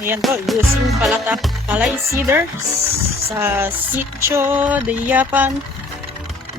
Ayan po, using palatak palay cedar sa Sitio de Yapan,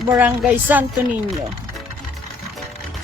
Barangay Santo Niño.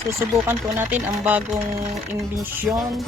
Susubukan po natin ang bagong imbensyon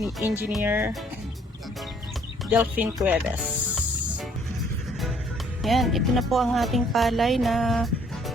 ni Engineer Delphine Cuevas. Yan, ito na po ang ating palay na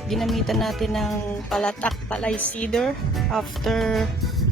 ginamitan natin ng palatak palay cedar after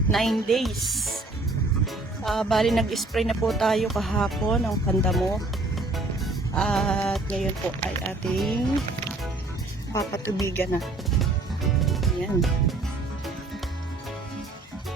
9 days. Ah, bali nag-spray na po tayo kahapon ng pandamo. At ngayon po ay ating papatubigan na. Ayan.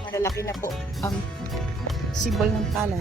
Malalaki na po ang sibol ng palay.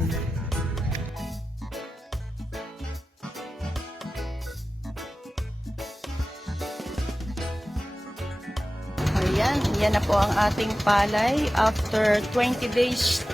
Ayan, yan na po ang ating palay after 20 days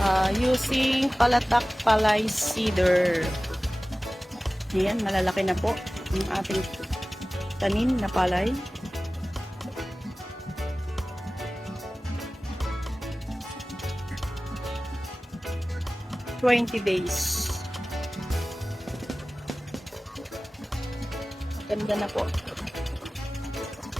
uh, using palatak palay cedar. Ayan, malalaki na po ang ating tanim na palay. Twenty days. Ganda na po.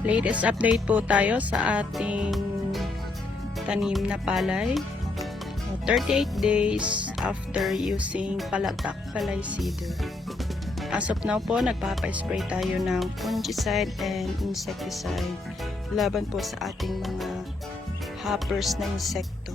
Latest update po tayo sa ating tanim na palay. 38 days after using palatak palay cedar. As of now po, nagpapa-spray tayo ng fungicide and insecticide laban po sa ating mga hoppers na insekto.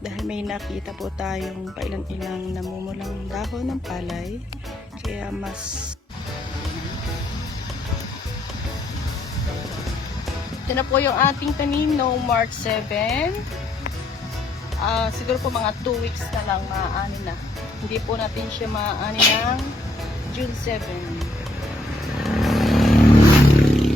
Dahil may nakita po tayong pailang-ilang namumulang dahon ng palay, kaya mas Ito na po yung ating tanim no March 7. Ah, siguro po mga 2 weeks na lang maaani na. Hindi po natin siya maaani ng June 7.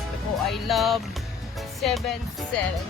Ito po I love 777.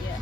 Yeah.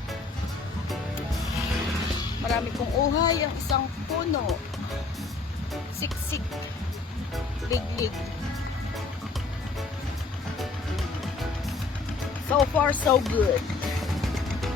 Marami pong uhay ang isang puno siksik. Liglig. So far so good.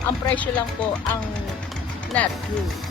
Ang presyo lang po ang not good